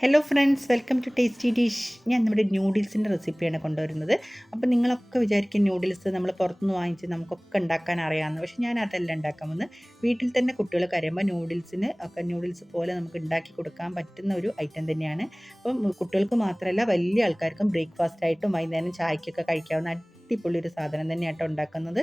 Hello friends welcome to tasty dish ഞാൻ നമ്മുടെ ന്യൂഡിൽസിന്റെ റെസിപ്പിയാണ് കൊണ്ടുവരുന്നത്. അപ്പോൾ നിങ്ങളൊക്കെ വിചാരിക്കും ന്യൂഡിൽസ് നമ്മൾ പുറത്തുനിന്ന് വാങ്ങിച്ച് നമുക്കൊക്കെ ഉണ്ടാക്കാൻ അറിയാമെന്ന്. പക്ഷേ ഞാൻ അതല്ല ഉണ്ടാക്കാൻ വന്ന് വീട്ടിൽ തന്നെ കുട്ടികൾ കരയുമ്പോൾ ന്യൂഡിൽസിന് ഒക്കെ ന്യൂഡിൽസ് പോലെ നമുക്ക് ഉണ്ടാക്കി കൊടുക്കാൻ പറ്റുന്ന ഒരു ഐറ്റം തന്നെയാണ്. അപ്പം കുട്ടികൾക്ക് മാത്രമല്ല വലിയ ആൾക്കാർക്കും ബ്രേക്ക്ഫാസ്റ്റ് ആയിട്ടും വൈകുന്നേരം ചായക്കൊക്കെ കഴിക്കാവുന്ന അടിപൊളി ഒരു സാധനം തന്നെയാട്ടോ ഉണ്ടാക്കുന്നത്.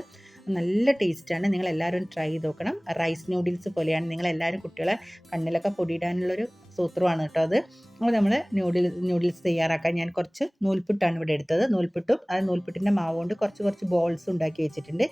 നല്ല ടേസ്റ്റാണ് നിങ്ങൾ എല്ലാവരും ട്രൈ ചെയ്ത് നോക്കണം. റൈസ് ന്യൂഡിൽസ് പോലെയാണ്. നിങ്ങൾ എല്ലാവരും കുട്ടികളെ കണ്ണിലൊക്കെ പൊടിയിടാനുള്ളൊരു സൂത്രമാണ് കേട്ടോ അത്. അപ്പോൾ നമ്മൾ നൂഡിൽ ന്യൂഡിൽസ് തയ്യാറാക്കാൻ ഞാൻ കുറച്ച് നൂൽപുട്ടാണ് ഇവിടെ എടുത്തത്. നൂൽപുട്ടും അത് നൂൽപുട്ടിന്റെ മാവ് കൊണ്ട് കുറച്ച് കുറച്ച് ബോൾസ് ഉണ്ടാക്കി വെച്ചിട്ടുണ്ട്.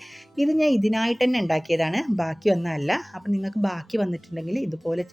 ഇത് ഞാൻ ഇതിനായിട്ട് തന്നെ ഉണ്ടാക്കിയതാണ്. ബാക്കി ഒന്നല്ല. അപ്പോൾ നിങ്ങൾക്ക് ബാക്കി വന്നിട്ടുണ്ടെങ്കിൽ ഇതുപോലെ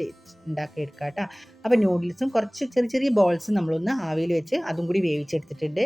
ഉണ്ടാക്കി എടുക്കാം കേട്ടോ. അപ്പോൾ ന്യൂഡിൽസും കുറച്ച് ചെറിയ ചെറിയ ബോൾസും നമ്മളൊന്ന് ആവിയിൽ വെച്ച് അതും കൂടി വേവിച്ചെടുത്തിട്ടുണ്ട്.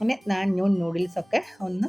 പിന്നെ നാൻ നൂഡിൽസൊക്കെ ഒന്ന്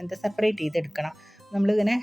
എന്താ സെപ്പറേറ്റ് ചെയ്തെടുക്കണം. നമ്മളിങ്ങനെ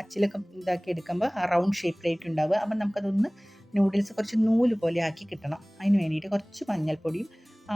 അച്ചിലൊക്കെ ഇതാക്കി എടുക്കുമ്പോൾ റൗണ്ട് ഷേപ്പിലായിട്ട് ഉണ്ടാവുക. അപ്പം നമുക്കതൊന്ന് നൂഡിൽസ് കുറച്ച് നൂൽ പോലെ ആക്കി കിട്ടണം. അതിന് വേണ്ടിയിട്ട് കുറച്ച് മഞ്ഞൾപ്പൊടിയും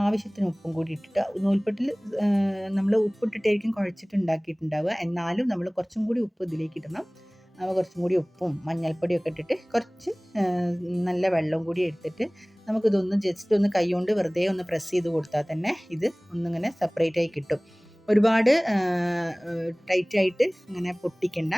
ആവശ്യത്തിന് ഉപ്പും കൂടി ഇട്ടിട്ട് നൂൽപ്പെട്ടിൽ നമ്മൾ ഉപ്പിട്ടിട്ടായിരിക്കും കുഴച്ചിട്ട് ഉണ്ടാക്കിയിട്ടുണ്ടാവുക. എന്നാലും നമ്മൾ കുറച്ചും കൂടി ഉപ്പ് ഇതിലേക്ക് ഇടണം. നമ്മൾ കുറച്ചും കൂടി ഉപ്പും മഞ്ഞൾപ്പൊടിയൊക്കെ ഇട്ടിട്ട് കുറച്ച് നല്ല വെള്ളം കൂടി എടുത്തിട്ട് നമുക്കിതൊന്ന് ജസ്റ്റ് ഒന്ന് കൈ കൊണ്ട് വെറുതെ ഒന്ന് പ്രസ് ചെയ്ത് കൊടുത്താൽ തന്നെ ഇത് ഒന്നിങ്ങനെ സെപ്പറേറ്റ് ആയി കിട്ടും. ഒരുപാട് ടൈറ്റായിട്ട് ഇങ്ങനെ പൊട്ടിക്കണ്ട.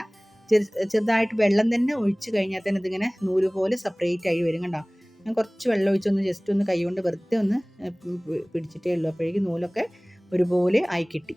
ചെറുതായിട്ട് വെള്ളം തന്നെ ഒഴിച്ച് കഴിഞ്ഞാൽ തന്നെ ഇതിങ്ങനെ നൂൽ പോലെ സെപ്പറേറ്റ് ആയി വരും കണ്ടോ? ഞാൻ കുറച്ച് വെള്ളം ഒഴിച്ചൊന്ന് ജസ്റ്റ് ഒന്ന് കൈ കൊണ്ട് വെറുതെ ഒന്ന് പിടിച്ചിട്ടേ ഉള്ളൂ. അപ്പോഴേക്കും നൂലൊക്കെ ഒരുപോലെ ആയി കിട്ടി.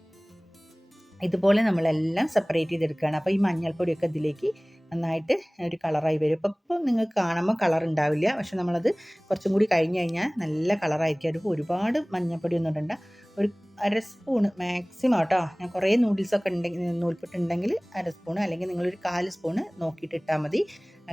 ഇതുപോലെ നമ്മളെല്ലാം സെപ്പറേറ്റ് ചെയ്തെടുക്കുകയാണ്. അപ്പോൾ ഈ മഞ്ഞൾപ്പൊടിയൊക്കെ ഇതിലേക്ക് നന്നായിട്ട് ഒരു കളറായി വരും. അപ്പം ഇപ്പം നിങ്ങൾക്ക് കാണുമ്പോൾ കളർ ഉണ്ടാവില്ല. പക്ഷെ നമ്മളത് കുറച്ചും കൂടി കഴിഞ്ഞ് കഴിഞ്ഞാൽ നല്ല കളറായിരിക്കും. അതിപ്പോൾ ഒരുപാട് മഞ്ഞൾപ്പൊടി ഒന്നും ഇടണ്ട. ഒരു അര സ്പൂണ് മാക്സിമം കേട്ടോ ഞാൻ കുറേ നൂഡിൽസൊക്കെ ഉണ്ടെങ്കിൽ നൂൽപ്പിട്ടുണ്ടെങ്കിൽ അര സ്പൂണ് അല്ലെങ്കിൽ നിങ്ങളൊരു കാൽ സ്പൂണ് നോക്കിയിട്ട് ഇട്ടാൽ മതി.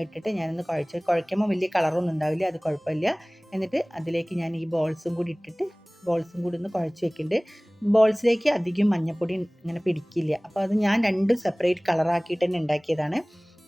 ഇട്ടിട്ട് ഞാനൊന്ന് കുഴച്ച് കുഴയ്ക്കുമ്പോൾ വലിയ കളറൊന്നും ഉണ്ടാവില്ല. അത് കുഴപ്പമില്ല. എന്നിട്ട് അതിലേക്ക് ഞാൻ ഈ ബോൾസും കൂടി ഇട്ടിട്ട് ബോൾസും കൂടി ഒന്ന് കുഴച്ച് വെക്കുന്നുണ്ട്. ബോൾസിലേക്ക് അധികം മഞ്ഞപ്പൊടി ഇങ്ങനെ പിടിക്കില്ല. അപ്പോൾ അത് ഞാൻ രണ്ട് സെപ്പറേറ്റ് കളറാക്കിയിട്ട് തന്നെ ഉണ്ടാക്കിയതാണ്.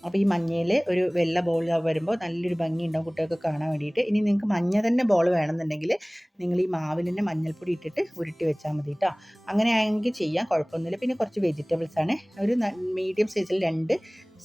അപ്പോൾ ഈ മഞ്ഞയിൽ ഒരു വെള്ള ബോൾ വരുമ്പോൾ നല്ലൊരു ഭംഗി ഉണ്ടാവും കുട്ടികൾക്ക് കാണാൻ വേണ്ടിയിട്ട്. ഇനി നിങ്ങൾക്ക് മഞ്ഞ തന്നെ ബോൾ വേണമെന്നുണ്ടെങ്കിൽ നിങ്ങൾ ഈ തന്നെ മഞ്ഞൾപ്പൊടി ഇട്ടിട്ട് ഉരുട്ടി വെച്ചാൽ മതി കേട്ടോ അങ്ങനെ ആണെങ്കിൽ ചെയ്യാം കുഴപ്പമൊന്നുമില്ല. പിന്നെ കുറച്ച് വെജിറ്റബിൾസ് ആണ്. ഒരു മീഡിയം സൈസിൽ രണ്ട്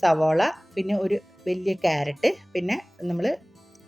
സവോള പിന്നെ ഒരു വലിയ ക്യാരറ്റ് പിന്നെ നമ്മൾ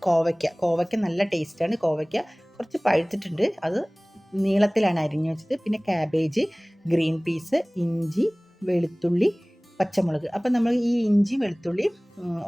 കോവയ്ക്ക. കോവയ്ക്ക നല്ല ടേസ്റ്റാണ് കോവയ്ക്ക കുറച്ച് പഴുത്തിട്ടുണ്ട്. അത് നീളത്തിലാണ് അരിഞ്ഞു വെച്ചത്. പിന്നെ ക്യാബേജ് ഗ്രീൻ പീസ് ഇഞ്ചി വെളുത്തുള്ളി പച്ചമുളക്. അപ്പം നമ്മൾ ഈ ഇഞ്ചി വെളുത്തുള്ളി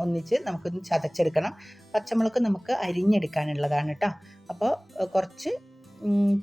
ഒന്നിച്ച് നമുക്കൊന്ന് ചതച്ചെടുക്കണം. പച്ചമുളക് നമുക്ക് അരിഞ്ഞെടുക്കാനുള്ളതാണ് കേട്ടോ അപ്പോൾ കുറച്ച്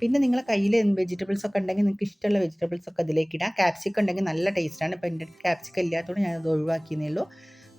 പിന്നെ നിങ്ങളെ കയ്യിൽ വെജിറ്റബിൾസ് ഒക്കെ ഉണ്ടെങ്കിൽ നിങ്ങൾക്ക് ഇഷ്ടമുള്ള വെജിറ്റബിൾസ് ഒക്കെ അതിലേക്ക് ഇടാം. ക്യാപ്സിക്കം ഉണ്ടെങ്കിൽ നല്ല ടേസ്റ്റാണ് ഇപ്പോൾ എന്റെ ക്യാപ്സിക്കം ഇല്ലാത്തതുകൊണ്ട് ഞാനത് ഒഴിവാക്കിയെന്നേ ഉള്ളൂ.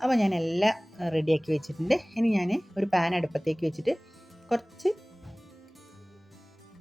അപ്പോൾ ഞാൻ എല്ലാം റെഡിയാക്കി വെച്ചിട്ടുണ്ട്. ഇനി ഞാൻ ഒരു പാൻ അടുപ്പത്തേക്ക് വെച്ചിട്ട് കുറച്ച്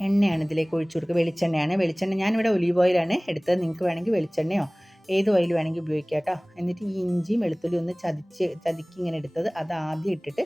എണ്ണയാണ് ഇതിലേക്ക് ഒഴിച്ചു കൊടുക്കുക. വെളിച്ചെണ്ണയാണ്. വെളിച്ചെണ്ണ ഞാനിവിടെ ഒലീവ് ഓയിലാണ് എടുത്തത്. നിങ്ങൾക്ക് വേണമെങ്കിൽ വെളിച്ചെണ്ണയോ ഏത് ഓയിൽ വേണമെങ്കിൽ ഉപയോഗിക്കാം കേട്ടോ. എന്നിട്ട് ഈ ഇഞ്ചിയും വെളുത്തുള്ളി ഒന്ന് ചതിച്ച് ചതിക്കി ഇങ്ങനെ എടുത്തത് അത് ആദ്യം ഇട്ടിട്ട്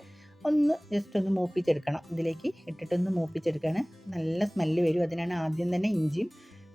ഒന്ന് ജസ്റ്റ് ഒന്ന് മൂപ്പിച്ചെടുക്കണം. ഇതിലേക്ക് ഇട്ടിട്ടൊന്ന് മൂപ്പിച്ചെടുക്കുകയാണ്. നല്ല സ്മെല്ല് വരും. അതിനാണ് ആദ്യം തന്നെ ഇഞ്ചിയും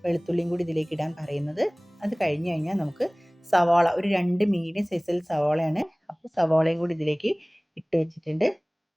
വെളുത്തുള്ളിയും കൂടി ഇതിലേക്ക് ഇടാൻ പറയുന്നത്. അത് കഴിഞ്ഞ് കഴിഞ്ഞാൽ നമുക്ക് സവാള ഒരു രണ്ട് മീഡിയം സൈസിൽ സവാളയാണ്. അപ്പോൾ സവാളയും കൂടി ഇതിലേക്ക് ഇട്ട് വെച്ചിട്ടുണ്ട്.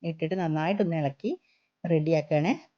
ഇട്ടിട്ട് നന്നായിട്ടൊന്ന് ഇളക്കി റെഡിയാക്കുകയാണ്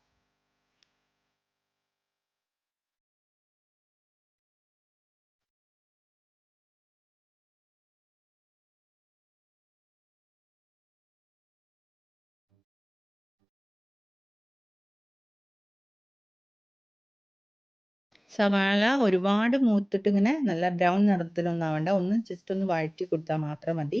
സവാള ഒരുപാട് മൂത്തിട്ട് ഇങ്ങനെ നല്ല ബ്രൗൺ നിറത്തിലൊന്നും ആവണ്ട ഒന്ന് ജസ്റ്റ് ഒന്ന് വഴറ്റി കൊടുത്താൽ മാത്രം മതി.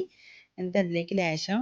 എന്നിട്ട് അതിലേക്ക് ലേശം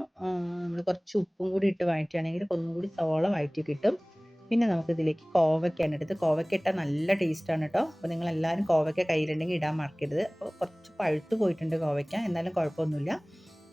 നമ്മൾ കുറച്ച് ഉപ്പും കൂടി ഇട്ട് വഴറ്റുകയാണെങ്കിൽ ഒന്നും കൂടി സവാള വഴറ്റി കിട്ടും. പിന്നെ നമുക്ക് ഇതിലേക്ക് കോവയ്ക്കാണ് എടുത്ത്. കോവയ്ക്ക ഇട്ടാൽ നല്ല ടേസ്റ്റാണ് കേട്ടോ അപ്പോൾ നിങ്ങൾ എല്ലാവരും കോവയ്ക്ക കയ്യിലുണ്ടെങ്കിൽ ഇടാൻ മറക്കരുത്. അപ്പോൾ കുറച്ച് പഴുത്ത് പോയിട്ടുണ്ട് കോവയ്ക്ക. എന്നാലും കുഴപ്പമൊന്നുമില്ല.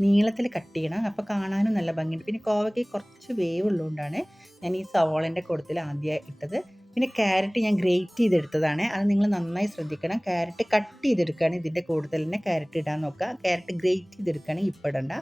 നീളത്തിൽ കട്ട് ചെയ്യണം. അപ്പോൾ കാണാനും നല്ല ഭംഗിയുണ്ട്. പിന്നെ കോവയ്ക്ക് കുറച്ച് വേവ് ഉള്ളതുകൊണ്ടാണ് ഞാൻ ഈ സവോളന്റെ കൂട്ടത്തിൽ ആദ്യമായി ഇട്ടത്. പിന്നെ ക്യാരറ്റ് ഞാൻ ഗ്രേറ്റ് ചെയ്തെടുത്തതാണ്. അത് നിങ്ങൾ നന്നായി ശ്രദ്ധിക്കണം. ക്യാരറ്റ് കട്ട് ചെയ്തെടുക്കുകയാണ് ഇതിന്റെ കൂടുതൽ തന്നെ ക്യാരറ്റ് ഇടാൻ നോക്കുക. ക്യാരറ്റ് ഗ്രേറ്റ് ചെയ്തെടുക്കുകയാണെങ്കിൽ ഇപ്പം ഇടണ്ട.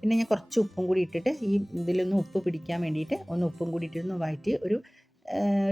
പിന്നെ ഞാൻ കുറച്ച് ഉപ്പും കൂടി ഇട്ടിട്ട് ഈ ഇതിലൊന്ന് ഉപ്പ് പിടിക്കാൻ വേണ്ടിയിട്ട് ഒന്ന് ഉപ്പും കൂടി ഇട്ടിട്ടൊന്ന് വഴറ്റി ഒരു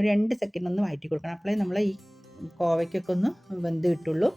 രണ്ട് സെക്കൻഡ് ഒന്ന് വഴറ്റി കൊടുക്കണം. അപ്പോഴേ നമ്മൾ ഈ കോവയ്ക്കൊക്കെ ഒന്ന് വെന്ത് കിട്ടുള്ളൂ.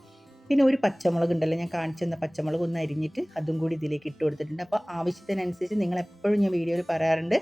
പിന്നെ ഒരു പച്ചമുളക് ഉണ്ടല്ലോ ഞാൻ കാണിച്ചു തന്ന പച്ചമുളക് ഒന്ന് അരിഞ്ഞിട്ട് അതും കൂടി ഇതിലേക്ക് ഇട്ട് കൊടുത്തിട്ടുണ്ട്. അപ്പോൾ ആവശ്യത്തിനനുസരിച്ച് നിങ്ങൾ എപ്പോഴും ഞാൻ വീഡിയോയിൽ പറയാറുണ്ട്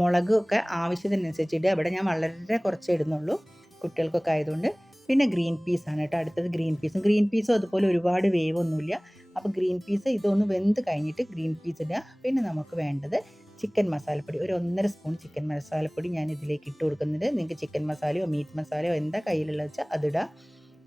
മുളക് ഒക്കെ ആവശ്യത്തിനനുസരിച്ച് ഇടുക അവിടെ ഞാൻ വളരെ കുറച്ച് ഇടുന്നുള്ളൂ കുട്ടികൾക്കൊക്കെ ആയതുകൊണ്ട്. പിന്നെ ഗ്രീൻ പീസാണ് കേട്ടോ അടുത്തത് ഗ്രീൻ പീസും. ഗ്രീൻ പീസും അതുപോലെ ഒരുപാട് വേവ് ഒന്നുമില്ല അപ്പോൾ ഗ്രീൻ പീസ് ഇതൊന്ന് വെന്ത് കഴിഞ്ഞിട്ട് ഗ്രീൻ പീസ് ഇടുക. പിന്നെ നമുക്ക് വേണ്ടത് ചിക്കൻ മസാലപ്പൊടി. ഒരു ഒന്നര സ്പൂൺ ചിക്കൻ മസാലപ്പൊടി ഞാൻ ഇതിലേക്ക് ഇട്ട് കൊടുക്കുന്നുണ്ട്. നിങ്ങൾക്ക് ചിക്കൻ മസാലയോ മീറ്റ് മസാലയോ എന്താ കയ്യിലുള്ളത് വെച്ചാൽ അതിടുക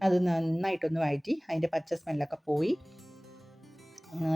അത് നന്നായിട്ടൊന്ന് വഴറ്റി അതിന്റെ പച്ച സ്മെല്ലൊക്കെ പോയി.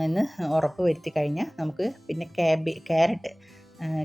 എന്ന് ഉറപ്പ് വരുത്തി കഴിഞ്ഞാൽ നമുക്ക് പിന്നെ ക്യാബി ക്യാരറ്റ്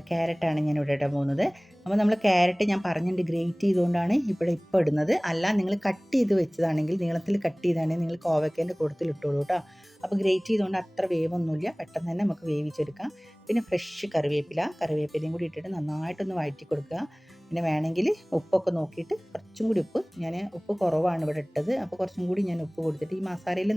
ക്യാരറ്റാണ് ഞാൻ ഇവിടെ ഇടാൻ പോകുന്നത്. അപ്പോൾ നമ്മൾ ക്യാരറ്റ് ഞാൻ പറഞ്ഞിട്ടുണ്ട് ഗ്രേറ്റ് ചെയ്തുകൊണ്ടാണ് ഇവിടെ ഇപ്പോൾ ഇടുന്നത്. അല്ല നിങ്ങൾ കട്ട് ചെയ്ത് വെച്ചതാണെങ്കിൽ നീളത്തിൽ കട്ട് ചെയ്താണെങ്കിൽ നിങ്ങൾ കോവക്കേന്റെ കൂടുതൽ ഇട്ടോളൂ കേട്ടോ. അപ്പോൾ ഗ്രേറ്റ് ചെയ്തുകൊണ്ട് അത്ര വേവൊന്നുമില്ല. പെട്ടെന്ന് തന്നെ നമുക്ക് വേവിച്ചെടുക്കാം. പിന്നെ ഫ്രഷ് കറിവേപ്പില കറിവേപ്പിലയും കൂടി ഇട്ടിട്ട് നന്നായിട്ടൊന്ന് വഴറ്റി കൊടുക്കുക. പിന്നെ വേണമെങ്കിൽ ഉപ്പൊക്കെ നോക്കിയിട്ട് കുറച്ചും കൂടി ഉപ്പ്. ഞാൻ ഉപ്പ് കുറവാണ് ഇവിടെ ഇട്ടത്. അപ്പോൾ കുറച്ചും കൂടി ഞാൻ ഉപ്പ് കൊടുത്തിട്ട് ഈ മസാലയിൽ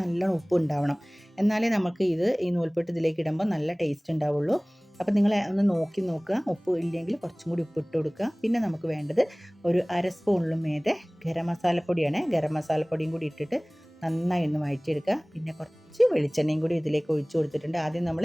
നല്ലോണം ഉപ്പ് ഉണ്ടാവണം. എന്നാലേ നമുക്ക് ഇത് ഈ നൂൽപ്പെട്ട് ഇതിലേക്ക് ഇടുമ്പോൾ നല്ല ടേസ്റ്റ് ഉണ്ടാവുള്ളൂ. അപ്പോൾ നിങ്ങൾ ഒന്ന് നോക്കി നോക്കുക. ഉപ്പ് ഇല്ലെങ്കിൽ കുറച്ചും കൂടി ഉപ്പ് ഇട്ട് കൊടുക്കുക. പിന്നെ നമുക്ക് വേണ്ടത് ഒരു അര സ്പൂണിലും മേതെ ഗരം മസാലപ്പൊടിയാണ് ഗരം മസാലപ്പൊടിയും കൂടി ഇട്ടിട്ട് നന്നായി ഒന്ന് വഴറ്റിയെടുക്കുക. പിന്നെ കുറച്ച് വെളിച്ചെണ്ണയും കൂടി ഇതിലേക്ക് ഒഴിച്ചു കൊടുത്തിട്ടുണ്ട്. ആദ്യം നമ്മൾ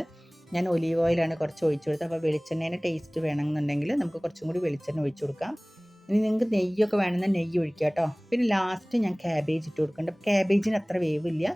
ഞാൻ ഒലീവ് ഓയിലാണ് കുറച്ച് ഒഴിച്ചു കൊടുത്തത്. അപ്പോൾ വെളിച്ചെണ്ണേനെ ടേസ്റ്റ് വേണമെന്നുണ്ടെങ്കിൽ നമുക്ക് കുറച്ചും കൂടി വെളിച്ചെണ്ണ ഒഴിച്ചു കൊടുക്കാം. ഇനി നിങ്ങൾക്ക് നെയ്യൊക്കെ വേണമെന്നാൽ നെയ്യ് ഒഴിക്കുക കേട്ടോ. പിന്നെ ലാസ്റ്റ് ഞാൻ ക്യാബേജ് ഇട്ട് കൊടുക്കുന്നുണ്ട്. ക്യാബേജിന് അത്ര വേവില്ല.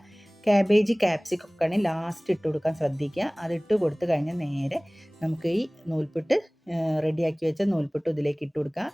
ക്യാബേജ് ക്യാപ്സിക്കൊക്കെയാണ് ലാസ്റ്റ് ഇട്ട് കൊടുക്കാൻ ശ്രദ്ധിക്കുക. അതിട്ട് കൊടുത്തു കഴിഞ്ഞാൽ നേരെ നമുക്ക് ഈ നൂൽപുട്ട് റെഡിയാക്കി വെച്ച നൂൽപുട്ട് ഇതിലേക്ക് ഇട്ട് കൊടുക്കുക.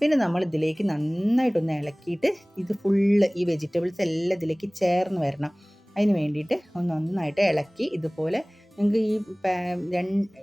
പിന്നെ നമ്മൾ ഇതിലേക്ക് നന്നായിട്ടൊന്ന് ഇളക്കിയിട്ട് ഇത് ഫുള്ള് ഈ വെജിറ്റബിൾസ് എല്ലാം ഇതിലേക്ക് ചേർന്ന് വരണം. അതിന് വേണ്ടിയിട്ട് ഒന്ന് നന്നായിട്ട് ഇളക്കി ഇതുപോലെ നിങ്ങൾക്ക് ഈ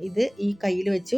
ഇത് ഈ കയ്യിൽ വെച്ച്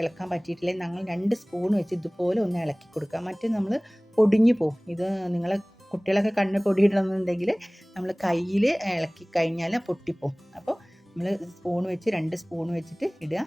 ഇളക്കാൻ പറ്റിയിട്ടില്ല? ഞങ്ങൾ രണ്ട് സ്പൂൺ വെച്ച് ഇതുപോലെ ഒന്ന് ഇളക്കി കൊടുക്കുക. മറ്റേ നമ്മൾ പൊടിഞ്ഞു പോകും. ഇത് നിങ്ങളെ കുട്ടികളൊക്കെ കണ്ണ് പൊടിയിടണമെന്നുണ്ടെങ്കിൽ നമ്മൾ കയ്യിൽ ഇളക്കി കഴിഞ്ഞാൽ പൊട്ടിപ്പോവും. അപ്പോൾ നമ്മൾ സ്പൂൺ വെച്ച് രണ്ട് സ്പൂൺ വെച്ചിട്ട് ഇടുക.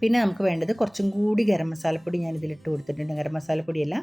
പിന്നെ നമുക്ക് വേണ്ടത് കുറച്ചും കൂടി ഗരം മസാലപ്പൊടി ഞാൻ ഇതിലിട്ട് കൊടുത്തിട്ടുണ്ട്. ഗരം മസാലപ്പൊടിയല്ല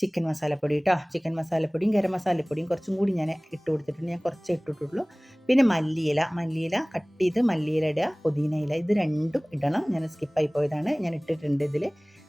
ചിക്കൻ മസാലപ്പൊടി കേട്ടോ ചിക്കൻ മസാലപ്പൊടിയും ഗരം മസാലപ്പൊടിയും കുറച്ചും കൂടി ഞാൻ ഇട്ട് കൊടുത്തിട്ടുണ്ട്. ഞാൻ കുറച്ച് ഇട്ടിട്ടുള്ളൂ. പിന്നെ മല്ലിയില മല്ലിയില കട്ട് ചെയ്ത് മല്ലിയില ഇടുക പുതിന ഇല ഇത് രണ്ടും ഇടണം. ഞാൻ സ്കിപ്പായി പോയതാണ്. ഞാൻ ഇട്ടിട്ടുണ്ട് ഇതിൽ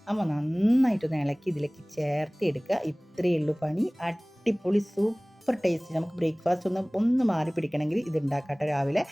അപ്പോൾ നന്നായിട്ടൊന്ന് ഇളക്കി ഇതിലേക്ക് ചേർത്ത് എടുക്കുക. ഇത്രയേ ഉള്ളൂ പണി. അടിപൊളി സൂപ്പർ ടേസ്റ്റ് നമുക്ക് ബ്രേക്ക്ഫാസ്റ്റ് ഒന്ന് ഒന്ന് മാറി പിടിക്കണമെങ്കിൽ ഇത് ഉണ്ടാക്കട്ടെ രാവിലെ.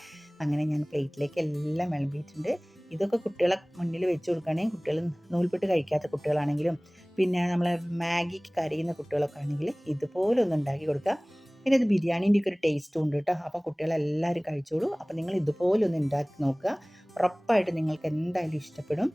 അങ്ങനെ ഞാൻ പ്ലേറ്റിലേക്ക് എല്ലാം വിളമ്പിയിട്ടുണ്ട്. ഇതൊക്കെ കുട്ടികളെ മുന്നിൽ വെച്ച് കൊടുക്കുകയാണെങ്കിൽ കുട്ടികൾ നൂൽപ്പെട്ട് കഴിക്കാത്ത കുട്ടികളാണെങ്കിലും പിന്നെ നമ്മളെ മാഗിക്ക് കരയുന്ന കുട്ടികളൊക്കെ ആണെങ്കിൽ ഇതുപോലെ ഒന്ന് ഉണ്ടാക്കി കൊടുക്കുക. പിന്നെ ഇത് ബിരിയാണീന്റെ ഒക്കെ ഒരു ടേസ്റ്റും ഉണ്ട് കേട്ടോ. അപ്പോൾ കുട്ടികളെല്ലാവരും കഴിച്ചോളൂ അപ്പോൾ നിങ്ങൾ ഇതുപോലെ ഒന്ന് ഉണ്ടാക്കി നോക്കുക. ഉറപ്പായിട്ട് നിങ്ങൾക്ക് എന്തായാലും ഇഷ്ടപ്പെടും.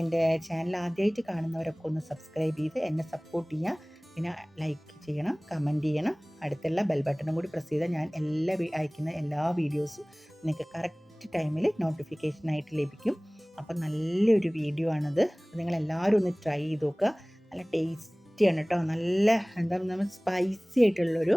എന്റെ ചാനൽ ആദ്യമായിട്ട് കാണുന്നവരൊക്കെ ഒന്ന് സബ്സ്ക്രൈബ് ചെയ്ത് എന്നെ സപ്പോർട്ട് ചെയ്യുക. പിന്നെ ലൈക്ക് ചെയ്യണം കമന്റ് ചെയ്യണം. അടുത്തുള്ള ബെൽ ബട്ടണും കൂടി പ്രസ് ചെയ്താൽ ഞാൻ എല്ലാ അയക്കുന്ന എല്ലാ വീഡിയോസും നിങ്ങൾക്ക് കറക്റ്റ് ടൈമിൽ നോട്ടിഫിക്കേഷനായിട്ട് ലഭിക്കും. അപ്പം നല്ലൊരു വീഡിയോ ആണത്. നിങ്ങൾ എല്ലാവരും ഒന്ന് ട്രൈ ചെയ്ത് നോക്കുക. നല്ല ടേസ്റ്റിയാണ് കേട്ടോ നല്ല എന്താ നമ്മൾ സ്പൈസി ആയിട്ടുള്ളൊരു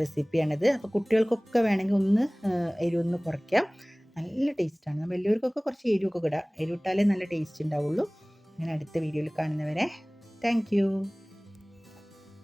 റെസിപ്പിയാണിത് അപ്പോൾ കുട്ടികൾക്കൊക്കെ വേണമെങ്കിൽ ഒന്ന് എരിവൊന്ന് കുറയ്ക്കാം. നല്ല ടേസ്റ്റാണ് വലിയവർക്കൊക്കെ കുറച്ച് എരിവൊക്കെ ഇടാം. എരിവിട്ടാലേ നല്ല ടേസ്റ്റ് ഉണ്ടാവുള്ളൂ. അങ്ങനെ അടുത്ത വീഡിയോയിൽ കാണുന്നവരെ താങ്ക്